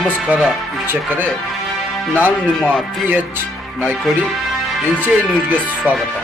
ನಮಸ್ಕಾರ ವೀಕ್ಷಕರೇ, ನಾನು ನಿಮ್ಮ P H Naikodi, N C I ನ್ಯೂಸ್ಗೆ ಸ್ವಾಗತ.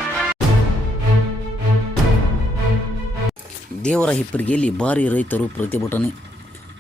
ದೇವರ ಹಿಪ್ಪರಿಗೆಯಲ್ಲಿ ಭಾರಿ ರೈತರು ಪ್ರತಿಭಟನೆ.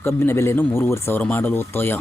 ಕಬ್ಬಿನ ಬೆಲೆಯನ್ನು ಮೂರುವರೆ ಸಾವಿರ ಮಾಡಲು ಒತ್ತಾಯ.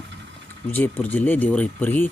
ವಿಜಯಪುರ ಜಿಲ್ಲೆ ದೇವರ ಹಿಪ್ಪರಿಗೆ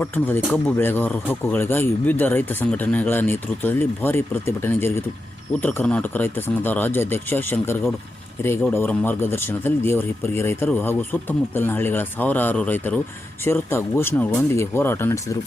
ಪಟ್ಟಣದಲ್ಲಿ ಕಬ್ಬು ಬೆಳೆಗಾರರ ಹಕ್ಕುಗಳಿಗಾಗಿ ವಿವಿಧ ರೈತ ಸಂಘಟನೆಗಳ ನೇತೃತ್ವದಲ್ಲಿ ಭಾರಿ ಪ್ರತಿಭಟನೆ ಜರುಗಿತು. ಉತ್ತರ ಕರ್ನಾಟಕ ರೈತ ಸಂಘದ ರಾಜ್ಯಾಧ್ಯಕ್ಷ ಶಂಕರಗೌಡ ಹಿರೇಗೌಡ ಅವರ ಮಾರ್ಗದರ್ಶನದಲ್ಲಿ ದೇವರ ಹಿಪ್ಪರಿಗೆ ರೈತರು ಹಾಗೂ ಸುತ್ತಮುತ್ತಲಿನ ಹಳ್ಳಿಗಳ ಸಾವಿರಾರು ರೈತರು ಸೇರುತ್ತಾ ಘೋಷಣೆಗಳೊಂದಿಗೆ ಹೋರಾಟ ನಡೆಸಿದರು.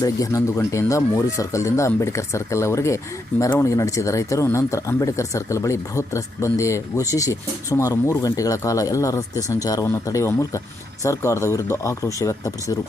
ಬೆಳಗ್ಗೆ ಹನ್ನೊಂದು ಗಂಟೆಯಿಂದ ಮೋರಿ ಸರ್ಕಲ್ದಿಂದ ಅಂಬೇಡ್ಕರ್ ಸರ್ಕಲ್ವರೆಗೆ ಮೆರವಣಿಗೆ ನಡೆಸಿದ ರೈತರು ನಂತರ ಅಂಬೇಡ್ಕರ್ ಸರ್ಕಲ್ ಬಳಿ ಬೃಹತ್ ರಸ್ತೆ ಬಂದೇ ಘೋಷಿಸಿ ಸುಮಾರು ಮೂರು ಗಂಟೆಗಳ ಕಾಲ ಎಲ್ಲ ರಸ್ತೆ ಸಂಚಾರವನ್ನು ತಡೆಯುವ ಮೂಲಕ ಸರ್ಕಾರದ ವಿರುದ್ಧ ಆಕ್ರೋಶ ವ್ಯಕ್ತಪಡಿಸಿದರು.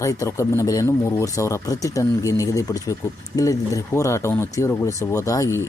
ರೈತರು ಕಬ್ಬಿನ ಬೆಲೆಯನ್ನು ಮೂರುವರೆ ಸಾವಿರ ಪ್ರತಿ ಟನ್ಗೆ ನಿಗದಿಪಡಿಸಬೇಕು. ಇಲ್ಲದಿದ್ದರೆ ಹೋರಾಟವನ್ನು ತೀವ್ರಗೊಳಿಸಬಹುದಾಗಿ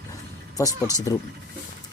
ಸ್ಪಷ್ಟಪಡಿಸಿದರು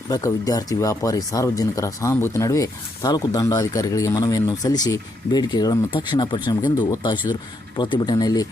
ಬಳಿಕ ವಿದ್ಯಾರ್ಥಿ ವ್ಯಾಪಾರಿ ಸಾರ್ವಜನಿಕರ ಸಹಾನುಭೂತಿ ನಡುವೆ ತಾಲೂಕು ದಂಡಾಧಿಕಾರಿಗಳಿಗೆ ಮನವಿಯನ್ನು ಸಲ್ಲಿಸಿ ಬೇಡಿಕೆಗಳನ್ನು ತಕ್ಷಣ ಪರಿಶ್ರಮಗೆಂದು ಒತ್ತಾಯಿಸಿದರು ಪ್ರತಿಭಟನೆಯಲ್ಲಿ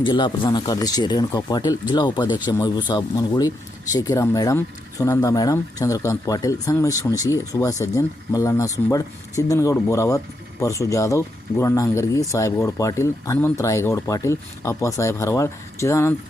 ಜಿಲ್ಲಾ ಪ್ರಧಾನ ಕಾರ್ಯದರ್ಶಿ ರೇಣುಕಾ ಪಾಟೀಲ್ ಜಿಲ್ಲಾ ಉಪಾಧ್ಯಕ್ಷ ಮಹಬೂಬ್ ಸಾಬ್ ಮನಗೂಳಿ ಶೇಖಿರಾಮ್ ಮೇಡಮ್ ಸುನಂದ ಮೇಡಮ್ ಚಂದ್ರಕಾಂತ್ ಪಾಟೀಲ್ ಸಂಗಮೇಶ್ ಹುಣಸಿಗೆ ಸುಭಾಷ್ ಸಜ್ಜನ್ ಮಲ್ಲಣ್ಣ ಸುಂಬಡ್ ಸಿದ್ದನಗೌಡ ಬೋರಾವತ್ ಪರಸು ಜಾಧವ್ ಗುರಣ್ಣ ಹಂಗರ್ಗಿ ಸಾಹೇಬಗೌಡ ಪಾಟೀಲ್ ಹನುಮಂತರಾಯಗೌಡ ಪಾಟೀಲ್ ಅಪ್ಪ ಸಾಹೇಬ್ ಹರವಾಳ್ ಚಿದಾನಂದ್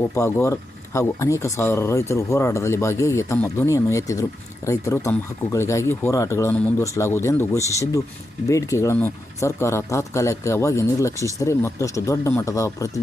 ಓಪಾಗೋರ್ ಹಾಗೂ ಅನೇಕ ಸಾವಿರ ರೈತರು ಹೋರಾಟದಲ್ಲಿ ಭಾಗಿಯಾಗಿ ತಮ್ಮ ಧ್ವನಿಯನ್ನು ಎತ್ತಿದರು. ರೈತರು ತಮ್ಮ ಹಕ್ಕುಗಳಿಗಾಗಿ ಹೋರಾಟಗಳನ್ನು ಮುಂದುವರಿಸಲಾಗುವುದೆಂದು ಘೋಷಿಸಿದ್ದು, ಬೇಡಿಕೆಗಳನ್ನು ಸರ್ಕಾರ ತಾತ್ಕಾಲಿಕವಾಗಿ ನಿರ್ಲಕ್ಷಿಸಿದರೆ ಮತ್ತಷ್ಟು ದೊಡ್ಡ ಮಟ್ಟದ ಪ್ರತಿ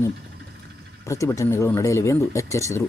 ಪ್ರತಿಭಟನೆಗಳು ನಡೆಯಲಿವೆ ಎಂದು ಎಚ್ಚರಿಸಿದರು.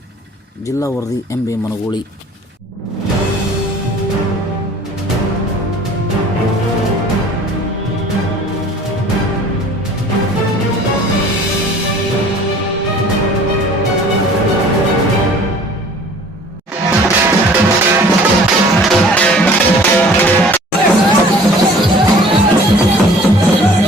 ಜಿಲ್ಲಾ ವರದಿ ಎಂಬಿ ಮನಗೂಳಿ.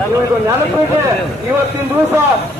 ನೀವು ಇದು ನೆನಪಿಗೆ ಇವತ್ತಿನ ದಿವಸ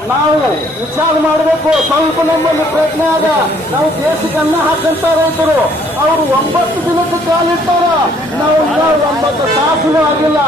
ನಾವು ವಿಚಾರ ಮಾಡಬೇಕು. ಸ್ವಲ್ಪ ನಮ್ಮಲ್ಲಿ ಪ್ರಜ್ಞೆ ಆದ. ನಾವು ದೇಶಕ್ಕೆ ಅನ್ನ ಹಾಕಂತ ರೈತರು ಅವರು ಒಂಬತ್ತು ದಿನಕ್ಕೆ ಕಾಲಿಟ್ಟಾರ ನಾವು ಒಂಬತ್ತು ತಾಸು ಆಗಿಲ್ಲ.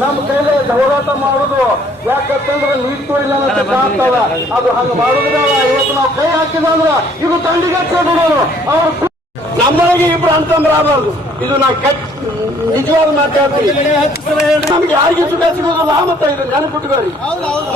ನಮ್ಮ ಕೈಲಿ ಹೋರಾಟ ಮಾಡುದು ಯಾಕಂತಂದ್ರೆ ನೀಟ್ ಇಲ್ಲ ಅಂತ ಕಾಣ್ತದ ಅದು ಹಂಗ ಮಾಡುದಿಲ್ಲ ಇವತ್ತು ನಾವು ಕೈ ಹಾಕಿದಂದ್ರ ಇದು ತಂಡಿಗೆ ಅವ್ರು ನಮ್ಮೊಳಗೆ ಇಬ್ರು ಅಂತಂದ್ರೆ ಆಗಬಾರ್ದು. ಇದು ನಾ ಕೆಟ್ಟ, ನಿಜವಾದ ಮಾತಾಡ್ತೀನಿ ನಮ್ಗೆ ಯಾರಿಗೆ ಸುಖ ಸಿಗೋದಿಲ್ಲ ಮತ್ತೆ ಇದು ನೆನಪಿಟ್ಕೋರಿ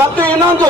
ಮತ್ತೆ ಇನ್ನೊಂದು,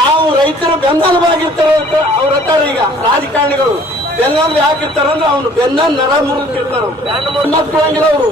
ನಾವು ರೈತರ ಬೆಂಬಲವಾಗಿರ್ತಾರೆ ಅವ್ರ ಹತ್ತಾರ ಈಗ ರಾಜಕಾರಣಿಗಳು ಬೆನ್ನಲ್ಲಿ ಹಾಕಿರ್ತಾರ ಅಂದ್ರೆ ಅವ್ನು ಬೆನ್ನ ನರ ಮುರಿದಿರ್ತಾರ ಅವರು,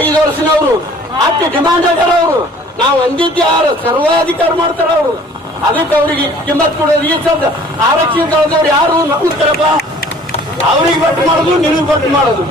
ಐದು ವರ್ಷದವರು ಅಷ್ಟು ಡಿಮಾಂಡ್ ಆಗ್ಯಾರ ಅವರು. ನಾವು ಅಂದಿದ್ದೆ ಯಾರು ಸರ್ವಾಧಿಕಾರ ಮಾಡ್ತಾರ ಅವರು. ಅದಕ್ಕೆ ಅವ್ರಿಗೆ ಕಿಮ್ಮತ್ ಕೊಡೋದು ಈ ಸದ್ ದಳದವ್ರು ಯಾರು ನಂಬ್ತಾರಪ್ಪ ಅವ್ರಿಗೆ ಬಟ್ಟು ಮಾಡೋದು, ನಿನಗೆ ಬಟ್ಟು ಮಾಡೋದು.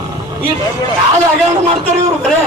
ಯಾವ್ದು ಹಗರಣ ಮಾಡ್ತಾರೆ ಇವ್ರು ಬರೇ?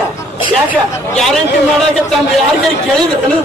ಯಾಕ? ಗ್ಯಾರಂಟಿ ಮಾಡಕ್ಕೆ ತಂದು ಯಾರಿಗೆ ಕೇಳಿದ್ರು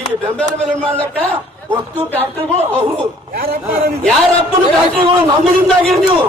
ಇಲ್ಲಿ ಬೆಂಬಲ ಬೆಲೆ ಮಾಡ್ಲಕ್ಕ ಒಟ್ಟು ಫ್ಯಾಕ್ಟ್ರಿಗಳು ಅವು ಯಾರಪ್ಪನ ಫ್ಯಾಕ್ಟ್ರಿಗಳು ನಮ್ಮದಿಂದ ಆಗಿರ್ ನೀವು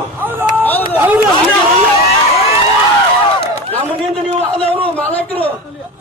ನಮಗಿಂದ ನೀವು ಆದವರು ಮಾಲಕರು.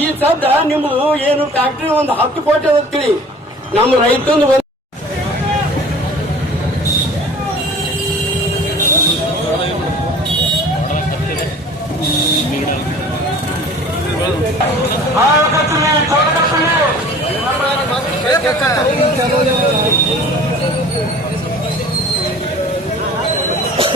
ಈ ಸದ್ದ ನಿಮ್ದು ಏನು ಫ್ಯಾಕ್ಟ್ರಿ ಒಂದು ಹತ್ತು ಕೋಟಿ ತಿಳಿ ನಮ್ಮ ರೈತಂದು ಒಂದು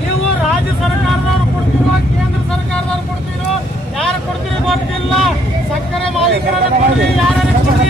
ನೀವು ರಾಜ್ಯ ಸರ್ಕಾರದವ್ರು ಕೊಡ್ತಿರೋ ಕೇಂದ್ರ ಸರ್ಕಾರದವ್ರು ಕೊಡ್ತಿರೋ ಯಾರು ಕೊಡ್ತೀರಿ ಗೊತ್ತಿಲ್ಲ ಸಕ್ಕರೆ ಮಾಲೀಕರ ಕೊಡ್ರಿ ಯಾರ ಕೊಡ್ರಿ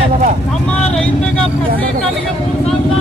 ನಮ್ಮ ರೈತಗ ಪ್ರತಿ ಟನ್ಗೆ ಮೂರು ಸಾವಿರದ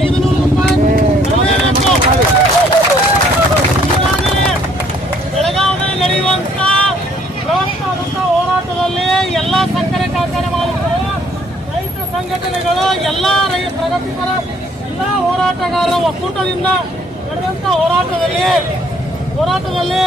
ಐದುನೂರು ರೂಪಾಯಿ ಬೆಳೆಯಬೇಕು. ಈಗಾಗಲೇ ಬೆಳಗಾವಿಯಲ್ಲಿ ಬೃಹತ್ತಾದಂತ ಹೋರಾಟದಲ್ಲಿ ಎಲ್ಲ ಸಕ್ಕರೆ ಕಾರ್ಖಾನೆ ರೈತ ಸಂಘಟನೆಗಳು, ಎಲ್ಲ ರೈ ಪ್ರಗತಿಪರ ಎಲ್ಲ ಹೋರಾಟಗಾರರ ಒಕ್ಕೂಟದಿಂದ ನಡೆದಂತ ಹೋರಾಟದಲ್ಲಿ ಹೋರಾಟದಲ್ಲಿ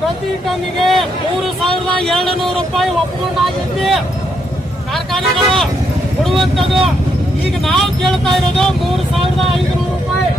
ಪ್ರತಿ ಟನ್ನಿಗೆ ಮೂರು ಸಾವಿರದ ನೂರು ರೂಪಾಯಿ ಒಪ್ಪುಗೊಂಡಾಗಿದ್ದೆ ಕಾರ್ಖಾನೆಗಳು ಕೊಡುವಂಥದ್ದು. ಈಗ ನಾವು ಕೇಳ್ತಾ ಇರೋದು ಮೂರು ಸಾವಿರದ ಐದುನೂರು ರೂಪಾಯಿ.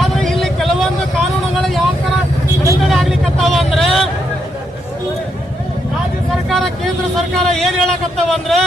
ಆದ್ರೆ ಇಲ್ಲಿ ಕೆಲವೊಂದು ಕಾನೂನುಗಳು ಯಾವ ತರ ಬಿಡುಗಡೆ ಆಗ್ಲಿಕ್ಕತ್ತಾವ ಅಂದ್ರೆ, ರಾಜ್ಯ ಸರ್ಕಾರ, ಕೇಂದ್ರ ಸರ್ಕಾರ ಏನ್ ಹೇಳಕತ್ತಾವ ಅಂದ್ರೆ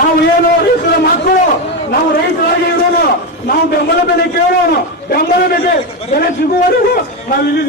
ನಾವು ಏನು ರೈತರ ಮಕ್ಕಳು, ನಾವು ರೈತರಾಗಿ ಇರೋದು, ನಾವು ಬೆಂಬಲ ಬೆಲೆ ಕೇಳೋಣ ಬೆಂಬಲ ಬೆಲೆ ಬೆಲೆ ಸಿಗುವವರೆಗೂ ನಾವು ಇಲ್ಲಿ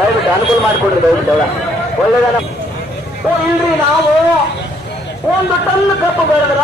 ದಯವಿಟ್ಟು ಅನುಕೂಲ ಮಾಡಿಕೊಡ್ರಿ, ದಯವಿಟ್ಟು ಅವಳ ಓ, ಇಲ್ರಿ ನಾವು ಒಂದು ಟನ್ ಕಪ್ಪು ಬೆಳೆದ್ರ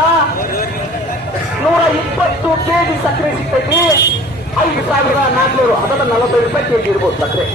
ನೂರ ಇಪ್ಪತ್ತು ಕೆಜಿ ಸಕ್ಕರೆ ಸಿಗ್ತೈತಿ. ಐದು ಸಾವಿರದ ನಾಲ್ಕುನೂರು ಅದರ ನಲವತ್ತೈದು ರೂಪಾಯಿ ಕೆಜಿ ಇರ್ಬೋದು ಸಕ್ಕರೆ.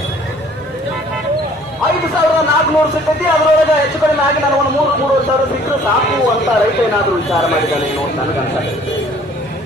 ಐದು ಸಾವಿರದ ನಾಲ್ಕುನೂರು ಸಿಗ್ತೈತಿ, ಅದರೊಳಗೆ ಹೆಚ್ಚು ಕಡಿಮೆ ಆಗಿ ನಾನು ಒಂದು ಮೂರು ಮೂರುವರೆ ಸಾವಿರ ಸಿಕ್ಕರೆ ಸಾಕು ಅಂತ ರೈತ ಏನಾದರೂ ವಿಚಾರ ಮಾಡಿದ್ದಾನೆ ಅಂತ ನನಗನ್ಸುತ್ತೆ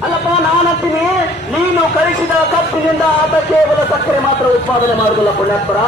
ಅಲ್ಲಪ್ಪ, ನಾನಂತೀನಿ. ನೀನು ಕಳಿಸಿದ ಕತ್ತಿನಿಂದ ಆತ ಕೇವಲ ಸಕ್ಕರೆ ಮಾತ್ರ ಉತ್ಪಾದನೆ ಮಾಡುವುದಿಲ್ಲ ಪುಣ್ಯಾತ್ಮರ.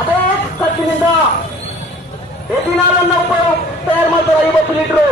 ಅದೇ ಕತ್ತಿನಿಂದ ಉಪಯೋಗ ತಯಾರು ಮಾಡ್ತಾರೆ ಐವತ್ತು ಲೀಟರ್.